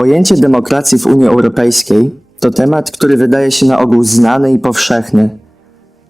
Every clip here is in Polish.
Pojęcie demokracji w Unii Europejskiej to temat, który wydaje się na ogół znany i powszechny.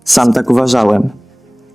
Sam tak uważałem.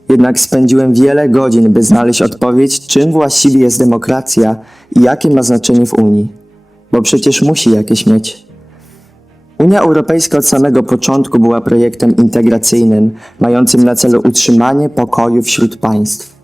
Jednak spędziłem wiele godzin, by znaleźć odpowiedź, czym właściwie jest demokracja i jakie ma znaczenie w Unii. Bo przecież musi jakieś mieć. Unia Europejska od samego początku była projektem integracyjnym, mającym na celu utrzymanie pokoju wśród państw.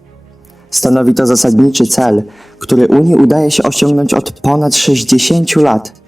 Stanowi to zasadniczy cel, który Unii udaje się osiągnąć od ponad 60 lat.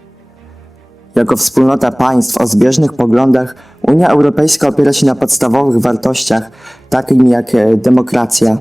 Jako wspólnota państw o zbieżnych poglądach, Unia Europejska opiera się na podstawowych wartościach, takim jak e, demokracja,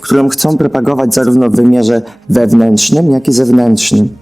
którą chcą propagować zarówno w wymiarze wewnętrznym, jak i zewnętrznym.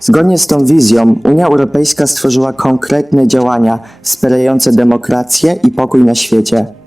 Zgodnie z tą wizją, Unia Europejska stworzyła konkretne działania wspierające demokrację i pokój na świecie.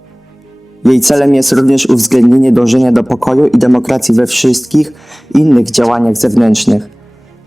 Jej celem jest również uwzględnienie dążenia do pokoju i demokracji we wszystkich innych działaniach zewnętrznych,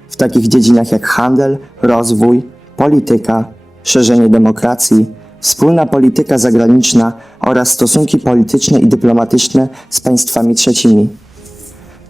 w takich dziedzinach jak handel, rozwój, polityka, szerzenie demokracji, wspólna polityka zagraniczna oraz stosunki polityczne i dyplomatyczne z państwami trzecimi.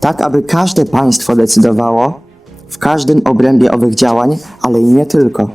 Tak, aby każde państwo decydowało w każdym obrębie owych działań, ale i nie tylko.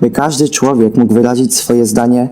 By każdy człowiek mógł wyrazić swoje zdanie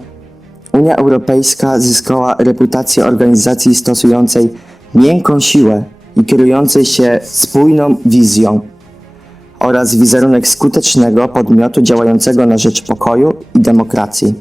Unia Europejska zyskała reputację organizacji stosującej miękką siłę i kierującej się spójną wizją oraz wizerunek skutecznego podmiotu działającego na rzecz pokoju i demokracji.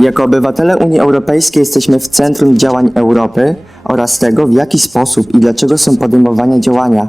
Jako obywatele Unii Europejskiej jesteśmy w centrum działań Europy oraz tego, w jaki sposób i dlaczego są podejmowane działania.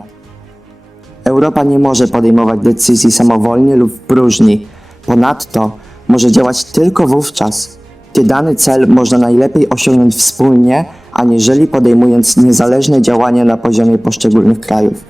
Europa nie może podejmować decyzji samowolnie lub w próżni. Ponadto może działać tylko wówczas, gdy dany cel można najlepiej osiągnąć wspólnie, aniżeli podejmując niezależne działania na poziomie poszczególnych krajów.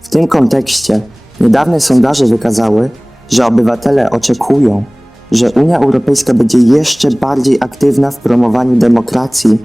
W tym kontekście niedawne sondaże wykazały, że obywatele oczekują, że Unia Europejska będzie jeszcze bardziej aktywna w promowaniu demokracji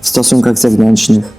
w stosunkach zewnętrznych,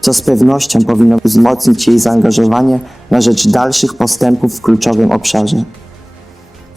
co z pewnością powinno wzmocnić jej zaangażowanie na rzecz dalszych postępów w kluczowym obszarze.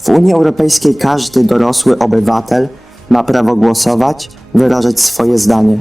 W Unii Europejskiej każdy dorosły obywatel ma prawo głosować, wyrażać swoje zdanie.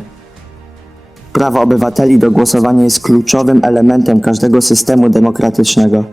Prawo obywateli do głosowania jest kluczowym elementem każdego systemu demokratycznego.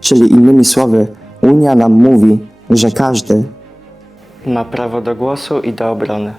Czyli innymi słowy, Unia nam mówi, że każdy ma prawo do głosu i do obrony.